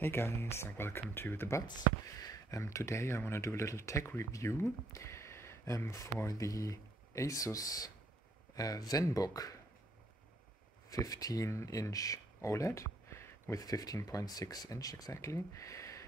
Hey guys, and welcome to the Butts. Um, today I want to do a little tech review um, for the Asus uh, ZenBook 15 inch OLED with 15.6 inch exactly.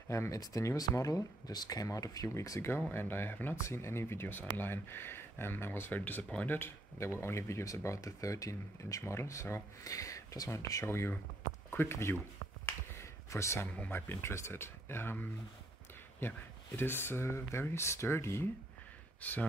Um, it's the newest model, just came out a few weeks ago, and I have not seen any videos online. Um, I was very disappointed. There were only videos about the 13 inch model, so just wanted to show you a quick view for some who might be interested. Um, yeah, it is uh, very sturdy. So,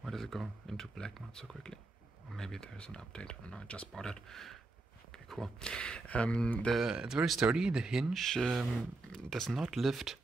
why does it go into black mode so quickly? Or maybe there's an update. I don't know. I just bought it. Okay, cool. Um, the it's very sturdy. The hinge um, does not lift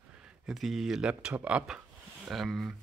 the laptop up um,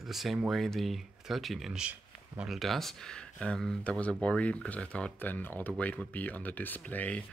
the same way the 13-inch model does. Um, there was a worry because I thought then all the weight would be on the display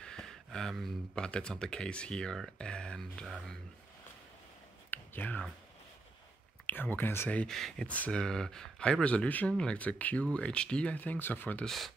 um, but that's not the case here. And um, yeah. yeah, what can I say? It's a high resolution, like the QHD, I think. So for this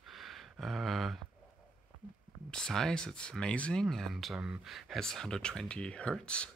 uh, size, it's amazing and um, has 120 hertz.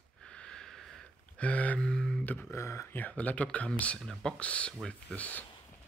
Um, the, uh, yeah, the laptop comes in a box with this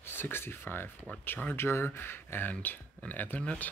65 watt charger and an Ethernet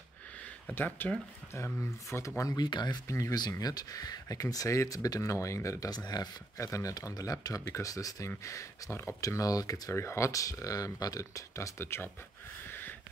adapter. Um, for the one week I've been using it, I can say it's a bit annoying that it doesn't have Ethernet on the laptop because this thing is not optimal, it gets very hot, um, but it does the job.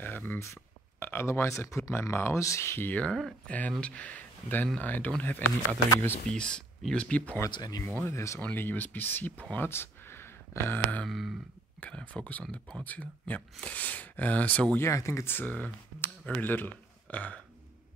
Um, otherwise, I put my mouse here and then I don't have any other USBs, USB ports anymore. There's only USB-C ports. Um, can I focus on the ports here? Yeah. Uh, so yeah, I think it's uh, very little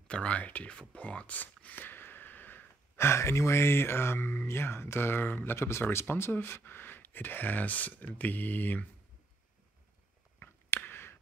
variety for ports. Anyway, um, yeah, the laptop is very responsive. It has the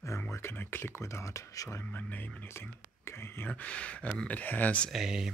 um, where can I click without showing my name? Anything? Okay, here. Um, it has a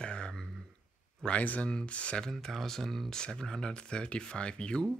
um, Ryzen 7735U,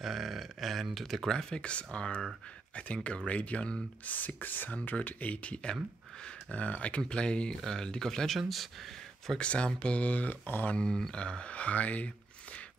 uh, and the graphics are I think a Radeon 680M. Uh, I can play uh, League of Legends, for example, on high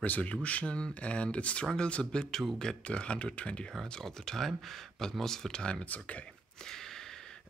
resolution, and it struggles a bit to get the 120 hertz all the time, but most of the time it's okay.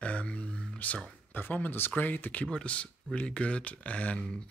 Um, so performance is great, the keyboard is really good, and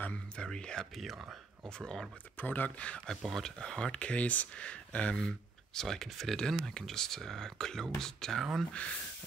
I'm very happy uh, overall with the product. I bought a hard case. Um, so I can fit it in. I can just uh, close down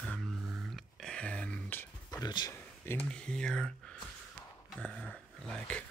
um, and put it in here uh, like.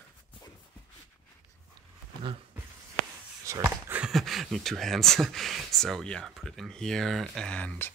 Uh, sorry, need two hands. so yeah, put it in here and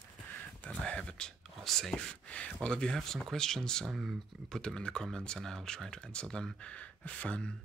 then I have it all safe. Well, if you have some questions, um, put them in the comments and I'll try to answer them. Have fun.